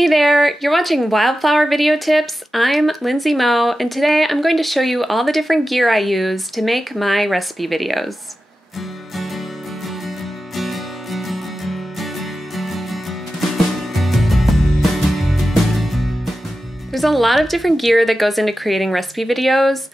Hey there, you're watching Wild Flour Video Tips. I'm Lindsay Moe, and today I'm going to show you all the different gear I use to make my recipe videos. There's a lot of different gear that goes into creating recipe videos.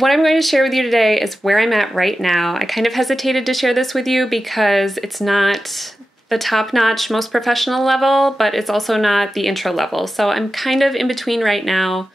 What I'm going to share with you today is where I'm at right now. I kind of hesitated to share this with you because it's not the top notch, most professional level, but it's also not the intro level. So I'm kind of in between right now.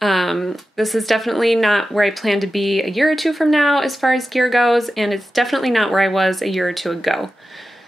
Um, this is definitely not where I plan to be a year or two from now as far as gear goes, and it's definitely not where I was a year or two ago.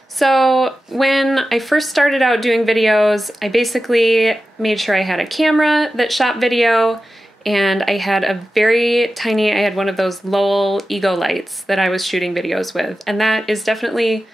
So, when I first started out doing videos, I basically made sure I had a camera that shot video, and I had a very tiny, I had one of those Lowel Ego lights that I was shooting videos with, and that is definitely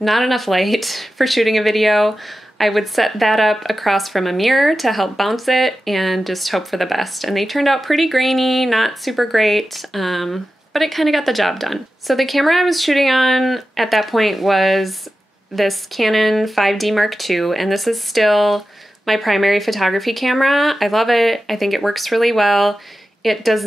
not enough light for shooting a video. I would set that up across from a mirror to help bounce it and just hope for the best. And they turned out pretty grainy, not super great, um, but it kind of got the job done. So the camera I was shooting on at that point was this Canon 5D Mark II, and this is still my primary photography camera. I love it. I think it works really well. It does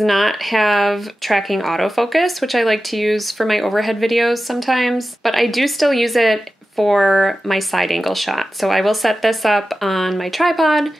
not have tracking autofocus, which I like to use for my overhead videos sometimes, but I do still use it for my side angle shot. So I will set this up on my tripod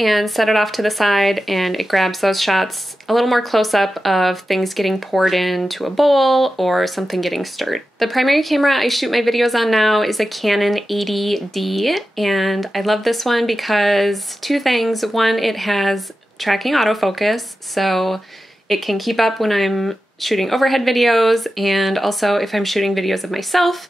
and set it off to the side and it grabs those shots a little more close up of things getting poured into a bowl or something getting stirred. The primary camera I shoot my videos on now is a Canon 80D and I love this one because two things. One, it has tracking autofocus, so it can keep up when I'm shooting overhead videos, and also if I'm shooting videos of myself,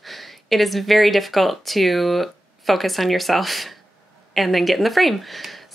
it is very difficult to focus on yourself and then get in the frame.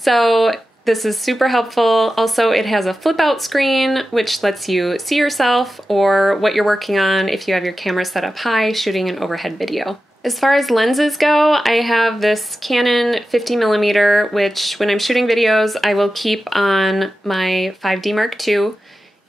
So this is super helpful. Also, it has a flip out screen, which lets you see yourself or what you're working on if you have your camera set up high shooting an overhead video. As far as lenses go, I have this Canon 50 millimeter, which when I'm shooting videos, I will keep on my 5D Mark II,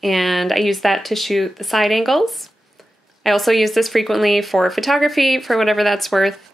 and I use that to shoot the side angles. I also use this frequently for photography, for whatever that's worth.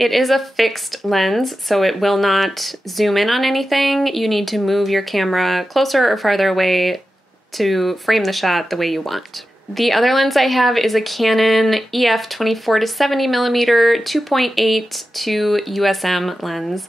It is a fixed lens, so it will not zoom in on anything. You need to move your camera closer or farther away to frame the shot the way you want. The other lens I have is a Canon EF 24 to 70 millimeter 2.8 to USM lens,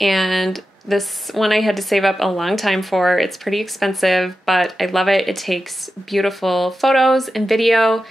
and this one I had to save up a long time for. It's pretty expensive, but I love it. It takes beautiful photos and video,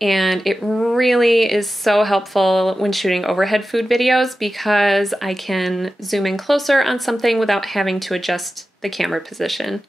and it really is so helpful when shooting overhead food videos because I can zoom in closer on something without having to adjust the camera position.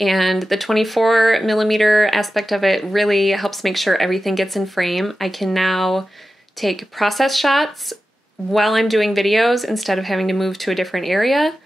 And the 24 millimeter aspect of it really helps make sure everything gets in frame. I can now take process shots while I'm doing videos instead of having to move to a different area.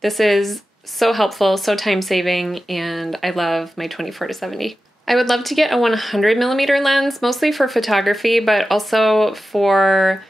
This is so helpful, so time saving, and I love my 24 to 70. I would love to get a 100 millimeter lens, mostly for photography, but also for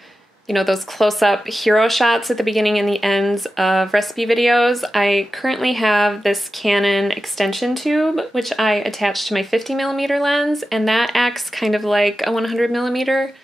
you know, those close up hero shots at the beginning and the ends of recipe videos. I currently have this Canon extension tube, which I attach to my 50 millimeter lens, and that acts kind of like a 100 millimeter.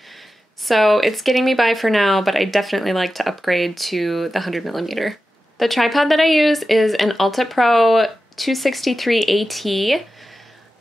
So it's getting me by for now, but I definitely like to upgrade to the 100 millimeter. The tripod that I use is an Alta Pro 263 AT.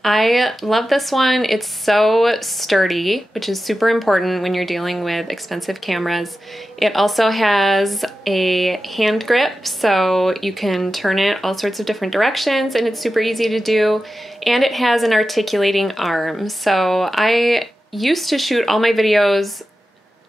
I love this one. It's so sturdy, which is super important when you're dealing with expensive cameras. It also has a hand grip, so you can turn it all sorts of different directions, and it's super easy to do. And it has an articulating arm. So I used to shoot all my videos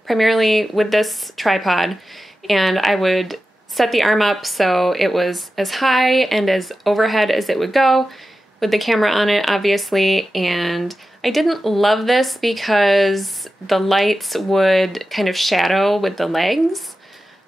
primarily with this tripod, and I would set the arm up so it was as high and as overhead as it would go with the camera on it, obviously, and I didn't love this because the lights would kind of shadow with the legs.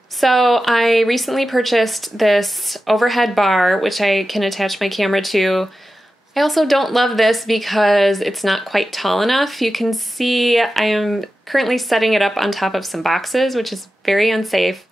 So I recently purchased this overhead bar, which I can attach my camera to. I also don't love this because it's not quite tall enough. You can see I am currently setting it up on top of some boxes, which is very unsafe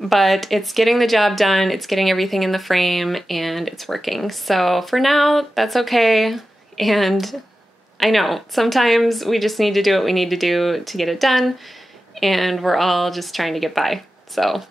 but it's getting the job done, it's getting everything in the frame, and it's working. So for now, that's okay. And I know sometimes we just need to do what we need to do to get it done, and we're all just trying to get by. So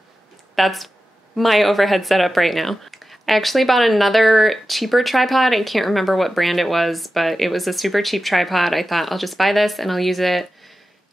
that's my overhead setup right now. I actually bought another cheaper tripod. I can't remember what brand it was, but it was a super cheap tripod. I thought I'll just buy this and I'll use it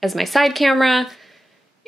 as my side camera.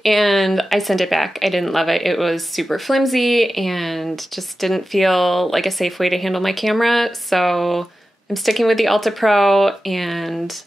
And I sent it back. I didn't love it. It was super flimsy and just didn't feel like a safe way to handle my camera. So I'm sticking with the Alta Pro and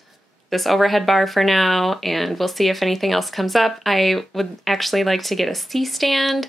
this overhead bar for now, and we'll see if anything else comes up. I would actually like to get a C stand.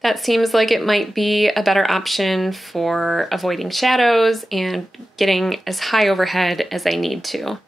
That seems like it might be a better option for avoiding shadows and getting as high overhead as I need to.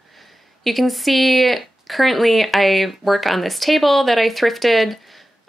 You can see currently I work on this table that I thrifted.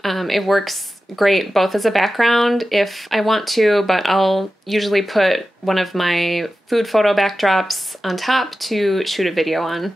Um, it works great both as a background if I want to, but I'll usually put one of my food photo backdrops on top to shoot a video on.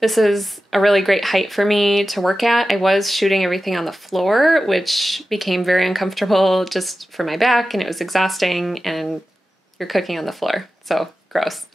This is a really great height for me to work at. I was shooting everything on the floor, which became very uncomfortable just for my back, and it was exhausting, and you're cooking on the floor, so gross.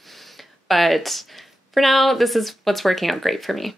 But for now, this is what's working out great for me.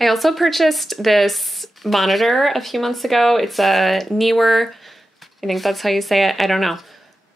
I also purchased this monitor a few months ago. It's a Neewer. I think that's how you say it. I don't know.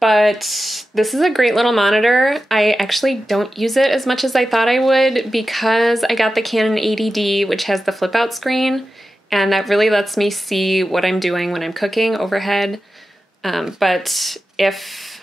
But this is a great little monitor. I actually don't use it as much as I thought I would because I got the Canon 80D, which has the flip out screen, and that really lets me see what I'm doing when I'm cooking overhead. Um, but if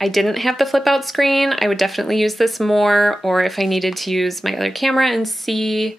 I didn't have the flip out screen, I would definitely use this more, or if I needed to use my other camera and see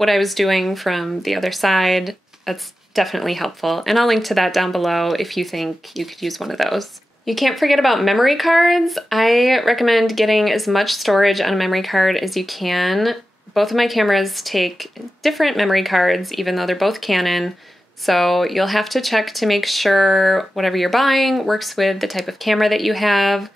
what I was doing from the other side. That's definitely helpful. And I'll link to that down below if you think you could use one of those. You can't forget about memory cards. I recommend getting as much storage on a memory card as you can. Both of my cameras take different memory cards, even though they're both Canon. So you'll have to check to make sure whatever you're buying works with the type of camera that you have.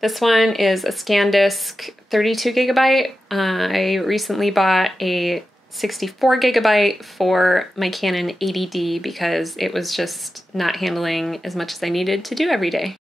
This one is a SanDisk 32 gigabyte. Uh, I recently bought a 64 gigabyte for my Canon 80D because it was just not handling as much as I needed to do every day.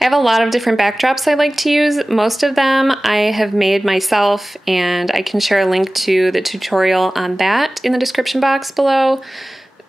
I have a lot of different backdrops I like to use. Most of them I have made myself, and I can share a link to the tutorial on that in the description box below.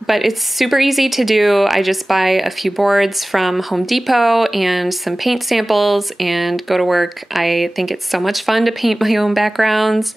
But it's super easy to do. I just buy a few boards from Home Depot and some paint samples and go to work. I think it's so much fun to paint my own backgrounds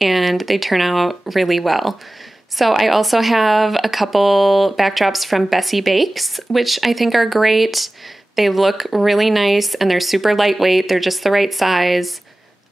and they turn out really well. So I also have a couple backdrops from Bessie Bakes, which I think are great. They look really nice and they're super lightweight. They're just the right size.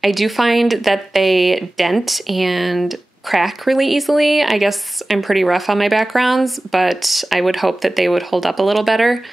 I do find that they dent and crack really easily. I guess I'm pretty rough on my backgrounds, but I would hope that they would hold up a little better.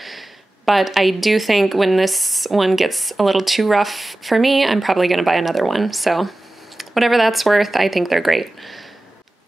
But I do think when this one gets a little too rough for me, I'm probably going to buy another one. So whatever that's worth, I think they're great.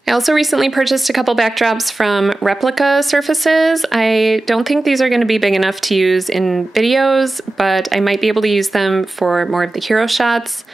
I also recently purchased a couple backdrops from Replica Surfaces. I don't think these are going to be big enough to use in videos, but I might be able to use them for more of the hero shots.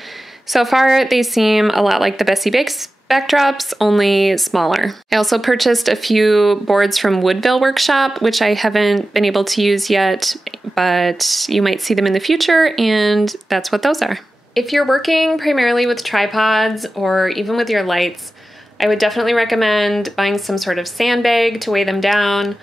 So far, they seem a lot like the Bessie Bakes backdrops, only smaller. I also purchased a few boards from Woodville Workshop, which I haven't been able to use yet, but you might see them in the future, and that's what those are. If you're working primarily with tripods or even with your lights, I would definitely recommend buying some sort of sandbag to weigh them down.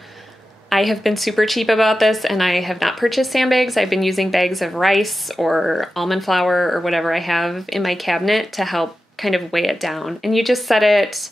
I have been super cheap about this and I have not purchased sandbags. I've been using bags of rice or almond flour or whatever I have in my cabinet to help kind of weigh it down. And you just set it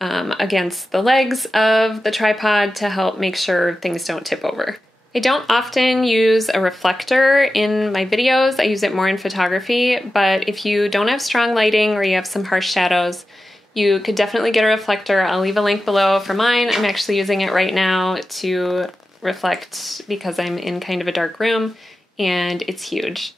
um, against the legs of the tripod to help make sure things don't tip over. I don't often use a reflector in my videos. I use it more in photography, but if you don't have strong lighting or you have some harsh shadows, you could definitely get a reflector. I'll leave a link below for mine. I'm actually using it right now to reflect because I'm in kind of a dark room and it's huge.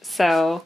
So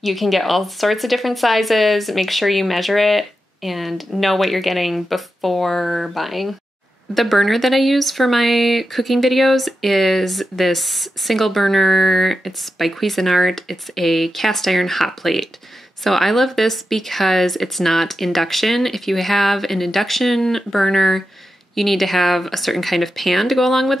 you can get all sorts of different sizes. Make sure you measure it and know what you're getting before buying. The burner that I use for my cooking videos is this single burner. It's by Cuisinart. It's a cast iron hot plate. So I love this because it's not induction. If you have an induction burner, you need to have a certain kind of pan to go along with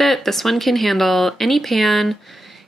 it. This one can handle any pan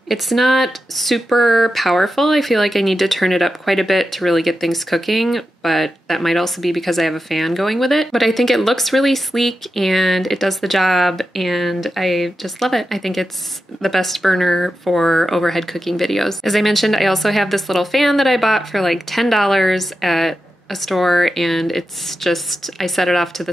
It's not super powerful. I feel like I need to turn it up quite a bit to really get things cooking, but that might also be because I have a fan going with it. But I think it looks really sleek and it does the job, and I just love it. I think it's the best burner for overhead cooking videos. As I mentioned, I also have this little fan that I bought for like $10 at a store, and it's just, I set it off to the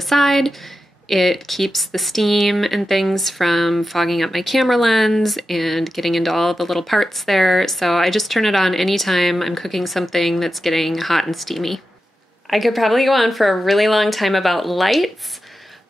side it keeps the steam and things from fogging up my camera lens and getting into all the little parts there. So I just turn it on anytime I'm cooking something that's getting hot and steamy. I could probably go on for a really long time about lights.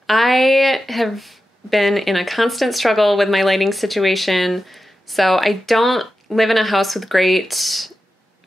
I have been in a constant struggle with my lighting situation. So I don't live in a house with great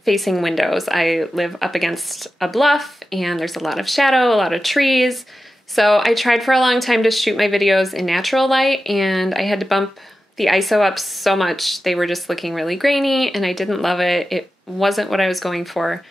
facing windows. I live up against a bluff and there's a lot of shadow, a lot of trees. So I tried for a long time to shoot my videos in natural light and I had to bump the ISO up so much. They were just looking really grainy and I didn't love it. It wasn't what I was going for.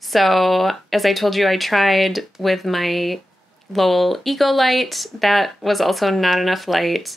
So as I told you, I tried with my Lowel Ego light. That was also not enough light.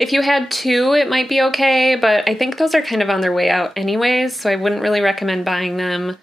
If you had two, it might be okay, but I think those are kind of on their way out anyways, so I wouldn't really recommend buying them.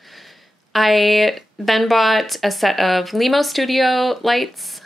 I then bought a set of Lemo Studio lights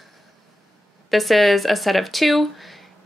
this is a set of two,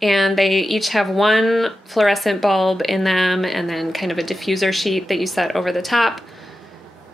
and they each have one fluorescent bulb in them and then kind of a diffuser sheet that you set over the top.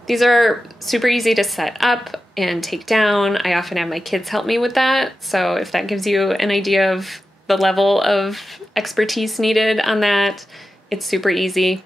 These are super easy to set up and take down. I often have my kids help me with that, so if that gives you an idea of the level of expertise needed on that, it's super easy.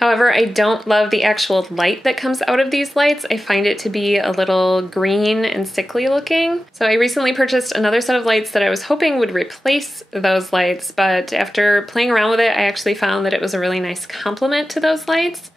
However, I don't love the actual light that comes out of these lights. I find it to be a little green and sickly looking. So I recently purchased another set of lights that I was hoping would replace those lights, but after playing around with it, I actually found that it was a really nice complement to those lights.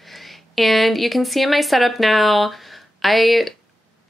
And you can see in my setup now, I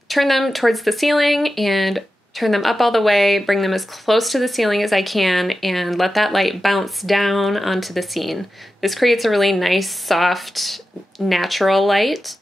turn them towards the ceiling and turn them up all the way, bring them as close to the ceiling as I can, and let that light bounce down onto the scene. This creates a really nice, soft, natural light.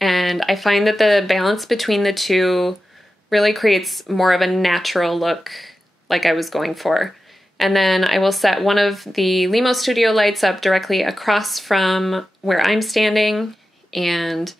And I find that the balance between the two really creates more of a natural look like I was going for. And then I will set one of the Lemo Studio lights up directly across from where I'm standing and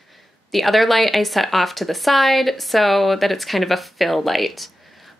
the other light I set off to the side so that it's kind of a fill light.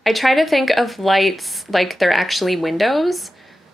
I try to think of lights like they're actually windows.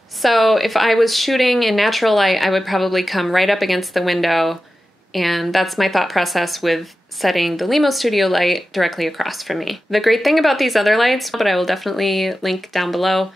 So if I was shooting in natural light, I would probably come right up against the window. And that's my thought process with setting the Lemo Studio light directly across from me. The great thing about these other lights, but I will definitely link down below,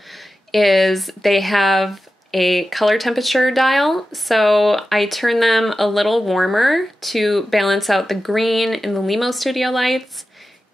is they have a color temperature dial. So I turn them a little warmer to balance out the green in the Lemo Studio lights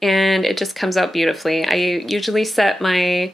and it just comes out beautifully. I usually set my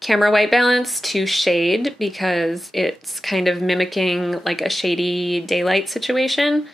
camera white balance to shade because it's kind of mimicking like a shady daylight situation.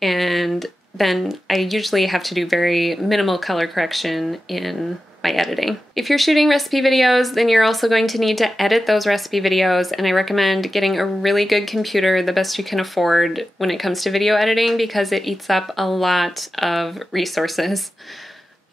And then I usually have to do very minimal color correction in my editing. If you're shooting recipe videos, then you're also going to need to edit those recipe videos, and I recommend getting a really good computer, the best you can afford when it comes to video editing, because it eats up a lot of resources.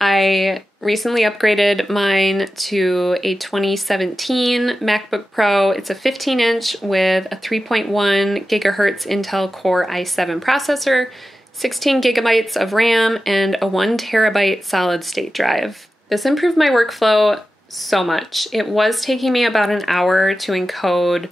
I recently upgraded mine to a 2017 MacBook Pro. It's a 15 inch with a 3.1 gigahertz Intel Core i7 processor, 16 gigabytes of RAM, and a 1 terabyte solid state drive. This improved my workflow so much. It was taking me about an hour to encode,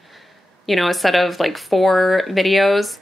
you know, a set of like four videos,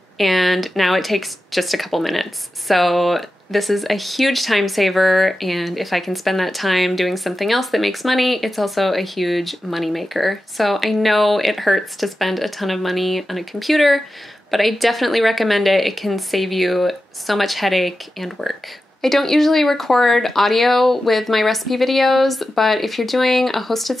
and now it takes just a couple minutes. So this is a huge time saver, and if I can spend that time doing something else that makes money, it's also a huge money maker. So I know it hurts to spend a ton of money on a computer, but I definitely recommend it. It can save you so much headache and work. I don't usually record audio with my recipe videos, but if you're doing a hosted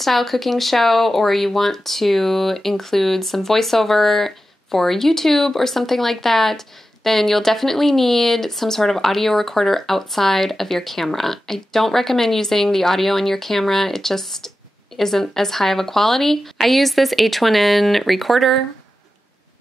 style cooking show or you want to include some voiceover for YouTube or something like that, then you'll definitely need some sort of audio recorder outside of your camera. I don't recommend using the audio on your camera, it just isn't as high of a quality. I use this H1N recorder,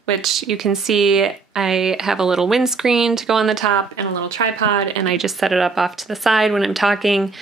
which you can see I have a little windscreen to go on the top and a little tripod, and I just set it up off to the side when I'm talking,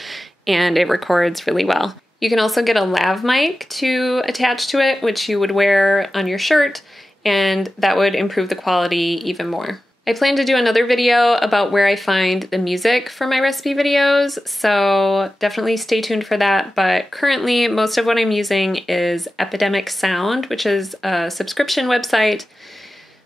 and it records really well. You can also get a lav mic to attach to it, which you would wear on your shirt, and that would improve the quality even more. I plan to do another video about where I find the music for my recipe videos, so definitely stay tuned for that. But currently, most of what I'm using is Epidemic Sound, which is a subscription website,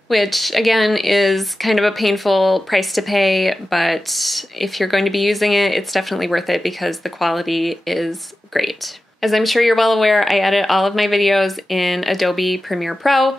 which again is kind of a painful price to pay, but if you're going to be using it, it's definitely worth it because the quality is great. As I'm sure you're well aware, I edit all of my videos in Adobe Premiere Pro.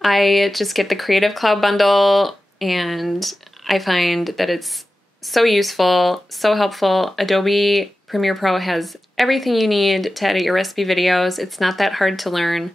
I just get the Creative Cloud bundle and I find that it's so useful, so helpful. Adobe Premiere Pro has everything you need to edit your recipe videos. It's not that hard to learn.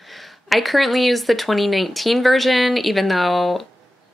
I currently use the 2019 version, even though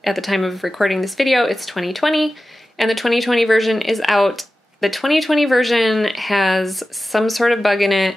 at the time of recording this video, it's 2020, and the 2020 version is out. The 2020 version has some sort of bug in it.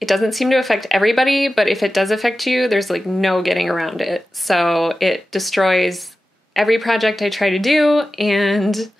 It doesn't seem to affect everybody, but if it does affect you, there's like no getting around it. So it destroys every project I try to do, and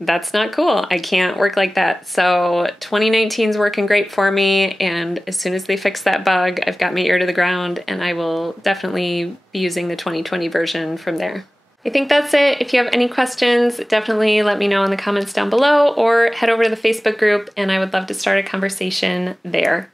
that's not cool. I can't work like that. So 2019 is working great for me, and as soon as they fix that bug, I've got my ear to the ground, and I will definitely be using the 2020 version from there. I think that's it. If you have any questions, definitely let me know in the comments down below or head over to the Facebook group and I would love to start a conversation there.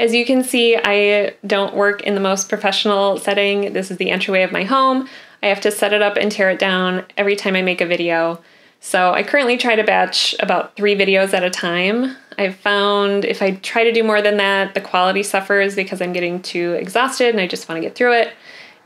As you can see, I don't work in the most professional setting. This is the entryway of my home. I have to set it up and tear it down every time I make a video. So I currently try to batch about three videos at a time. I've found if I try to do more than that, the quality suffers because I'm getting too exhausted and I just want to get through it.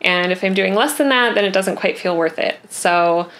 And if I'm doing less than that, then it doesn't quite feel worth it. So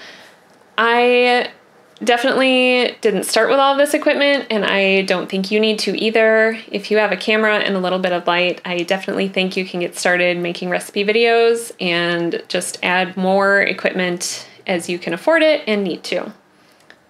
I Definitely didn't start with all this equipment, and I don't think you need to either. If you have a camera and a little bit of light, I definitely think you can get started making recipe videos and just add more equipment as you can afford it and need to.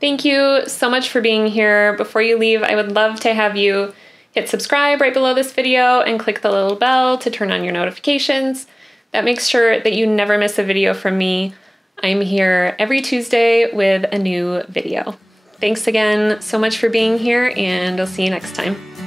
Thank you so much for being here. Before you leave, I would love to have you hit subscribe right below this video and click the little bell to turn on your notifications. That makes sure that you never miss a video from me. I'm here every Tuesday with a new video. Thanks again so much for being here, and I'll see you next time.